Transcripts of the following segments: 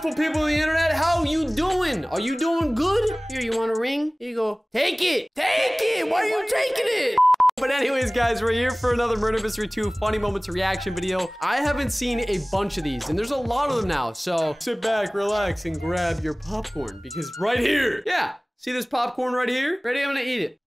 beautiful people of the internet. How you doing? Are you doing good? Here, you want a ring? Here you go. Take it. Take it. Why are you taking it? But anyways, guys, we're here for another Murder Mystery 2 Funny Moments reaction video. I haven't seen a bunch of these, and there's a lot of them now. So sit back, relax, and grab your popcorn because right here, yeah, see this popcorn right here? Ready? I'm gonna eat it.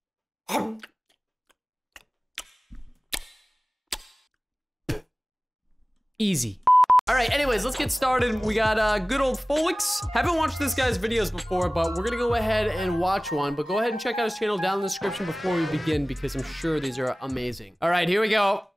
Easy. All right, anyways, let's get started. We got uh, good old Folix. Haven't watched this guy's videos before, but we're gonna go ahead and watch one. But go ahead and check out his channel down in the description before we begin because I'm sure these are amazing. All right, here we go.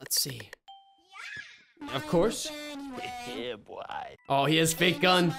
Let's see. Of course. Yeah, boy. Oh, he has fake gun.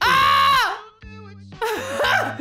Ah!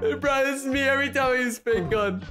Bro, this is me every time I use fake gun.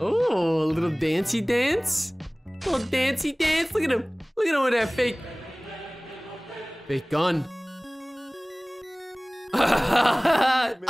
Oh, a little dancey dance. A little dancey dance. Look at him. Look at him with that fake. Fake gun. Ah!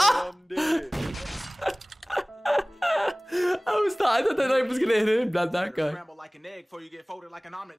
I was thought I thought that knife was gonna hit him, not that guy. Like an egg before you get folded like an omelet.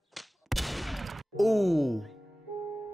Ooh.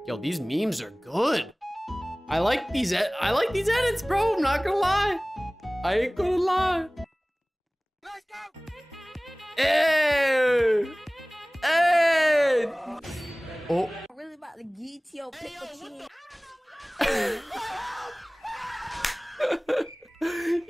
Yo, these memes are good. I like these I like these edits, bro. I'm not gonna lie. I ain't gonna lie. Hey! Hey! Oh. really about to get your Pikachu.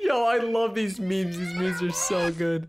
Yo, I love these memes. These memes are so good.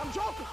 I'm joking.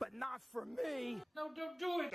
but not for me. No, don't do it.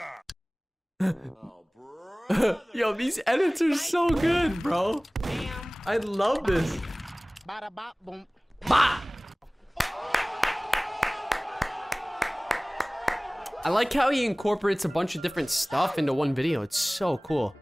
Yo, these edits are so good, bro. I love this. Bada bop boom. I like how he incorporates a bunch of different stuff into one video. It's so cool.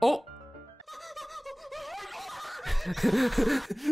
Oh!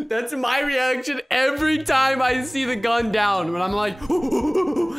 That's my reaction every time I see the gun down. When I'm like,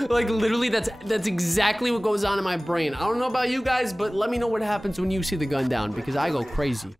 like literally, that's that's exactly what goes on in my brain. I don't know about you guys, but let me know what happens when you see the gun down because I go crazy.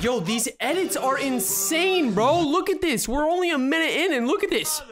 Yo, these edits are insane, bro. Look at this. We're only a minute in, and look at this.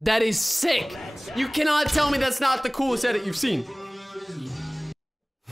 That is sick. You cannot tell me that's not the coolest edit you've seen.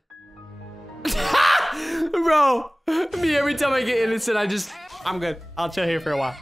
Bro, me every time I get innocent, I just, I'm good. I'll chill here for a while.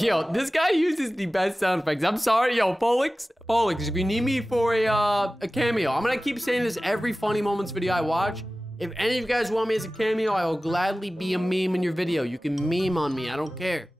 Yo, this guy uses the best sound effects. I'm sorry, yo, Folix, Folix, if you need me for a, uh, a cameo, I'm gonna keep saying this every funny moments video I watch. If any of you guys want me as a cameo, I will gladly be a meme in your video. You can meme on me, I don't care.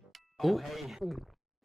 Ooh.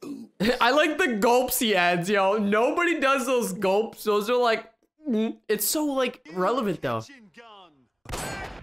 I like the gulps he adds, yo. Nobody does those gulps. Those are like, mm, it's so like relevant though.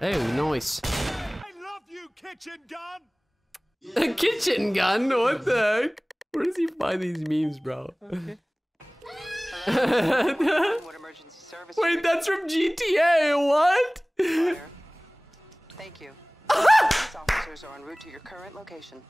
Hey, nice. I love you, kitchen gun. A kitchen gun? What the heck? Where does he find these memes, bro? Service? Wait, that's from GTA. What? Thank you. Officers are en route to your current location.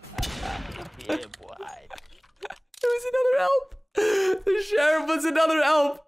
Yeah, boy. There was another help. The sheriff was another help.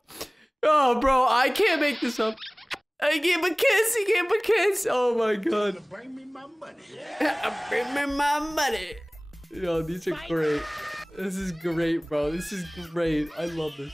Oh, bro, I can't make this up. I gave a kiss. He gave a kiss. Oh my god. Bring me my money. Bring me my money. Yo, these are great. This is great, bro. This is great. I love this.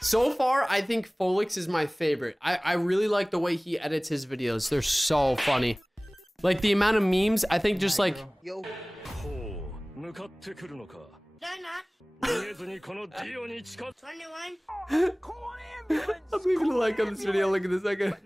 So far, I think Folix is my favorite. I, I really like the way he edits his videos. They're so funny. Like the amount of memes, I think just like ほ I'm leaving a like on this video. Look at this second.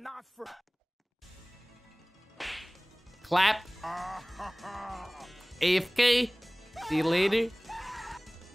Clap. AFK. See you later.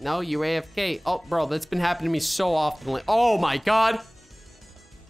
No, you AFK. Oh, bro, that's been happening to me so often. Oh my god.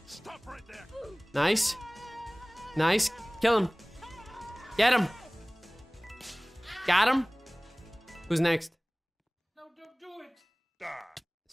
Stop right there. Nice. Nice. Kill him. Get him. Got him. Who's next?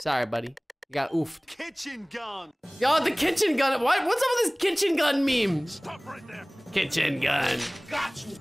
Sorry, buddy. You got oofed. Kitchen gun. Yo, the kitchen gun. What? What's up with this kitchen gun meme? Stop right there. Kitchen gun. Got you.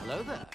Hello there.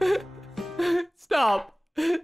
Stop.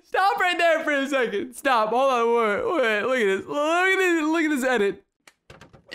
Stop right there. For a second. Stop. Hold on. Wait, wait. Look at this. Look at this. Look at this edit.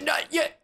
Not yet.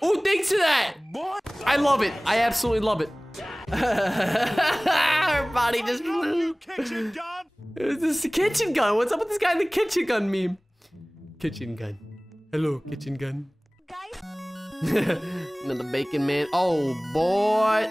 Oh, thanks to that. I love it. I absolutely love it. Her body just. Kitchen gun! This is the kitchen gun. What's up with this guy in the kitchen gun meme? Kitchen gun. Hello, kitchen gun. Another bacon man. Oh boy.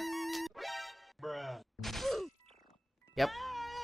Yep.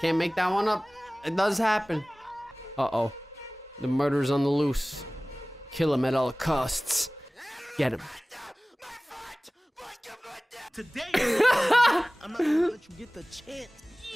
Can't make that one up. It does happen. Uh oh. The murderer's on the loose. Kill him at all costs. Get him. Today, I'm not gonna let you get the chance.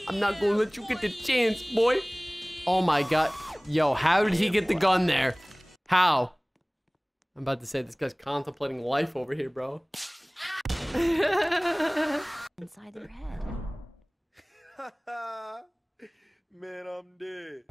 I'm not gonna let you get the chance, boy. Oh my god. Yo, how did he get the gun there? How? I'm about to say this guy's contemplating life over here, bro. Inside their head. man, I'm dead.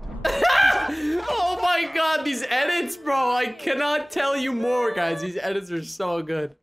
Oh my god, these edits, bro. I cannot tell you more, guys. These edits are so good.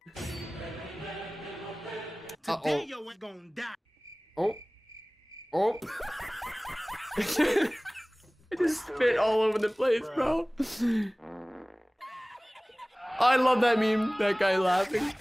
Uh oh. yo ain't gonna die. Oh. Oh. I just spit all over the place, bro. I love that meme. That guy laughing.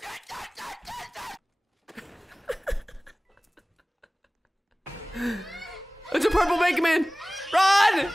it's a purple bacon man. Run!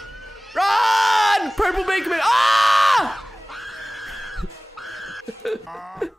Run! Purple bacon man. Ah!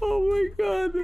oh my god.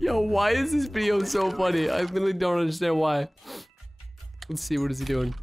Yo, why is this video so funny? I literally don't understand why. Let's see, what is he doing?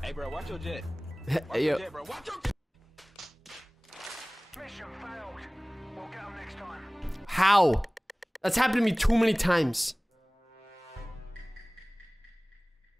Hey, bro, watch your jet. Hey, yo. Jet, bro, watch your Mission failed. We'll get 'em next time. How? That's happened to me too many times.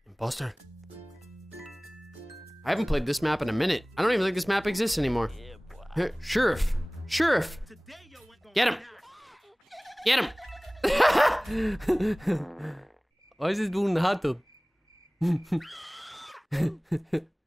Imposter. I haven't played this map in a minute. I don't even think this map exists anymore. Here, Sheriff. Sheriff. Today, yo ain't gonna Get him. Get him. Why is this doing the hot tub?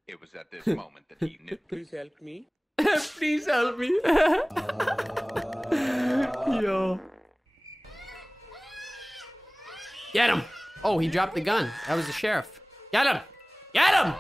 It was at this moment that he knew. Please help me. Please help me. Yo. Get him. Oh, he dropped the gun. That was the sheriff. Get him. Get him.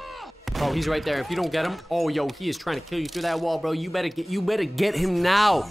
Bro, he's right there. If you don't get him, oh, yo, he is trying to kill you through that wall, bro. You better get, you better get him now.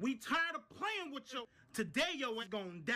We tired of playing with you. Today, yo ain't gonna die.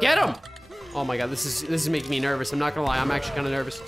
Get him. Oh my god, this is this is making me nervous. I'm not gonna lie. I'm actually kind of nervous.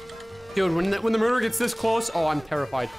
Dude, when the, when the murderer gets this close, oh, I'm terrified.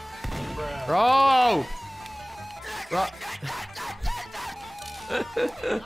Bro. Bro.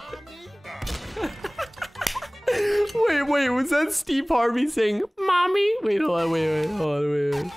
wait, wait, was that Steve Harvey saying, Mommy? Wait, hold on, wait, wait, hold on, wait, wait.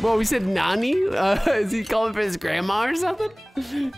Whoa, he said Nani? Uh, is he calling for his grandma or something?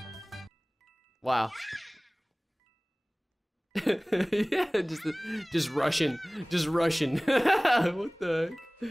wow. yeah, just just Russian, just Russian. what the heck?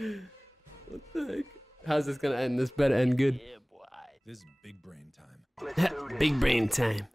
What the heck? How's this gonna end? This better end good. Yeah, boy. This is big brain time. Big brain time.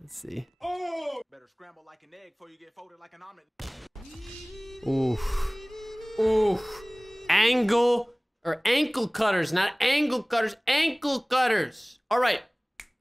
Let's see. Oh! Better scramble like an egg before you get folded like an omelet. Oof. Oof. Angle or ankle cutters, not angle cutters, ankle cutters. All right,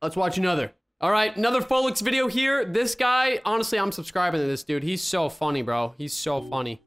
let's watch another. All right, another Folix video here. This guy, honestly, I'm subscribing to this dude. He's so funny, bro. He's so funny.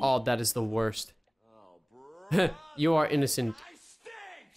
Oh, that is the worst. you are innocent.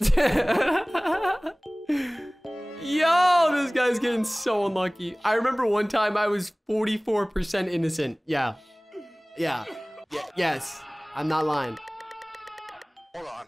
Yo, this guy's getting so unlucky. I remember one time I was 44% innocent. Yeah. Yeah. Y- yes. I'm not lying. Hold on.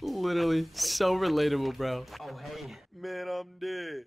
Literally so relatable, bro. Oh, hey. Man, I'm dead.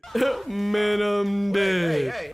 Man, I'm dead. Hey,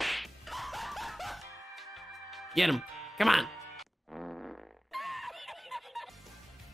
Get him. Come on.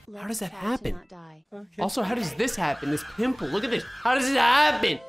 Let does that happen? not die. Also, how does this happen? This pimple. Look at this. How does it happen?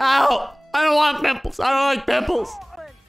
Ow! I don't want pimples. I don't like pimples.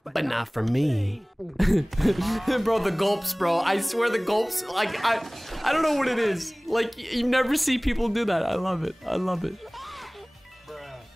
But not for me. bro, the gulps, bro. I swear the gulps, like, I I don't know what it is. Like, you never see people do that. I love it. I love it.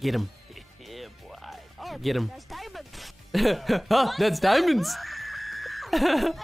Get him. Get him. That's huh, that's diamonds. that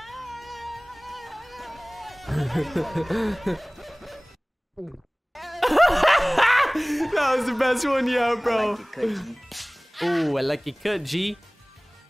was the best one yet, bro. Ooh, I like your cut, G.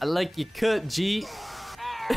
I like your cut, G.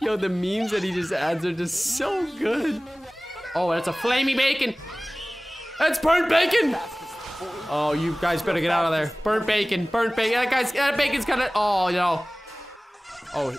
Yo, the memes that he just adds are just so good. Oh, that's a flamey bacon. That's burnt bacon. Oh, you guys better get out of there. Burnt bacon, burnt bacon. That guy's that bacon's of. Oh, no. Oh.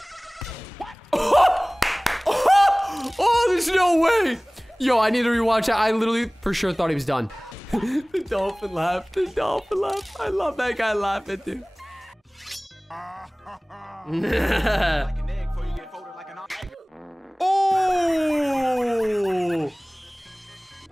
Oh, oh, there's no way. Yo, I need to rewatch that. I literally for sure thought he was done. the dolphin laugh. The dolphin laugh. I love that guy laughing, dude. Oh!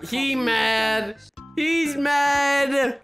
He mad. He's mad.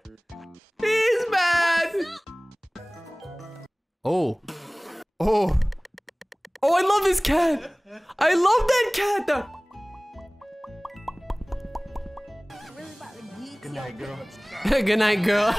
He's mad. Oh. Oh. Oh, I love this cat. I love that cat though. Good night, girl.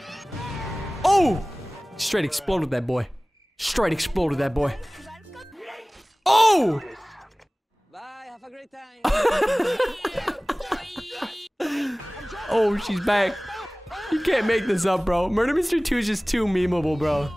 oh! Straight exploded that boy. Straight exploded that boy. Oh! Bye, have a great time. Oh, she's back. You can't make this up, bro. Murder Mystery 2 is just too memeable, bro.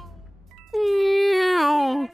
Meow.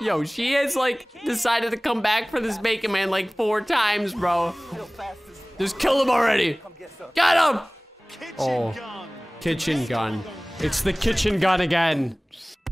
Yo, she has like decided to come back for this bacon man like four times, bro. Just kill him already. Got him. Oh, kitchen gun. It's the kitchen gun again.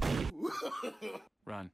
Run.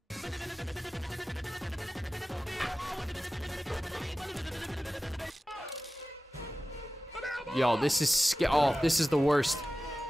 Yo, this is sca- oh, this is the worst.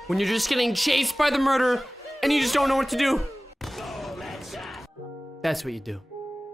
When you're just getting chased by the murderer and you just don't know what to do. That's what you do.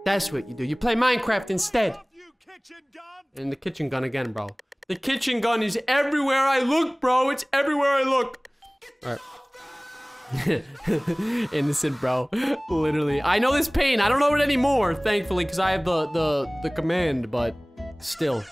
That's what you do. You play Minecraft instead. And the kitchen gun again, bro. The kitchen gun is everywhere I look, bro. It's everywhere I look. Alright. Innocent, bro. Literally. I know this pain. I don't know it anymore, thankfully, because I have the, the, the command, but still.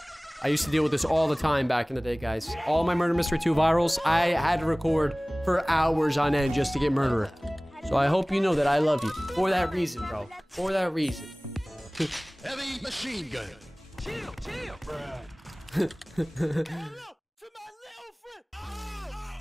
I used to deal with this all the time back in the day, guys. All my Murder Mystery 2 virals, I had to record for hours on end just to get Murderer. So I hope you know that I love you. For that reason, bro. For that reason. Heavy machine gun. Chill, chill, bro.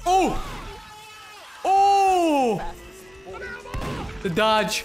Oh! Oh! The dodge.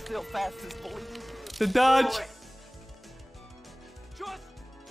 The dodge.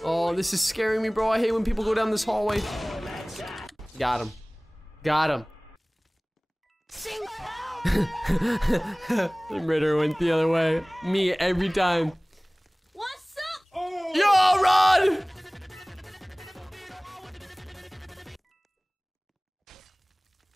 Oh, this is scaring me, bro. I hate when people go down this hallway. Got him. Got him. the murderer went the other way. Me every time. What's up? Oh. Yo, run!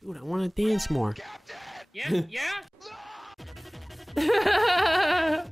Dude, I want to dance more. Yeah, yeah.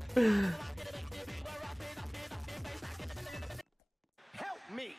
Help me!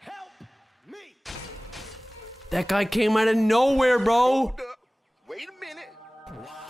Help me! that guy came out of nowhere, bro.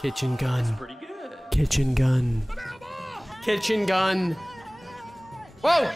Wait a minute. Kitchen gun. Kitchen gun. Kitchen gun. Whoa!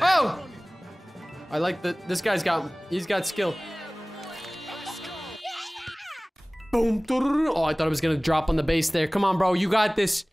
Oh! I like that. This guy's got. He's got skill. Boom. Oh, I thought it was gonna drop on the base there. Come on, bro. You got this.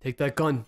Take that gun.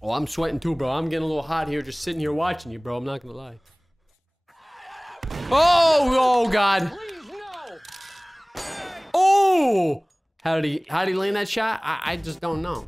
Oh, I'm sweating too, bro. I'm getting a little hot here, just sitting here watching you, bro. I'm not gonna lie. Oh, oh, God. Oh! How did he how did he land that shot? I, I just don't know.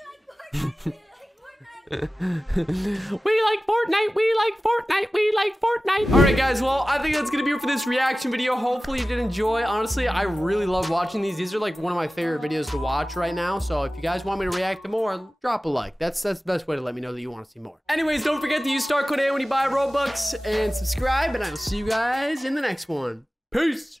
We like Fortnite, we like Fortnite, we like Fortnite. All right, guys, well, I think that's gonna be it for this reaction video. Hopefully you did enjoy. Honestly, I really love watching these. These are like one of my favorite videos to watch right now. So if you guys want me to react to more, drop a like. That's that's the best way to let me know that you want to see more. Anyways, don't forget to use star code Ant when you buy Robux and subscribe, and I will see you guys in the next one. Peace.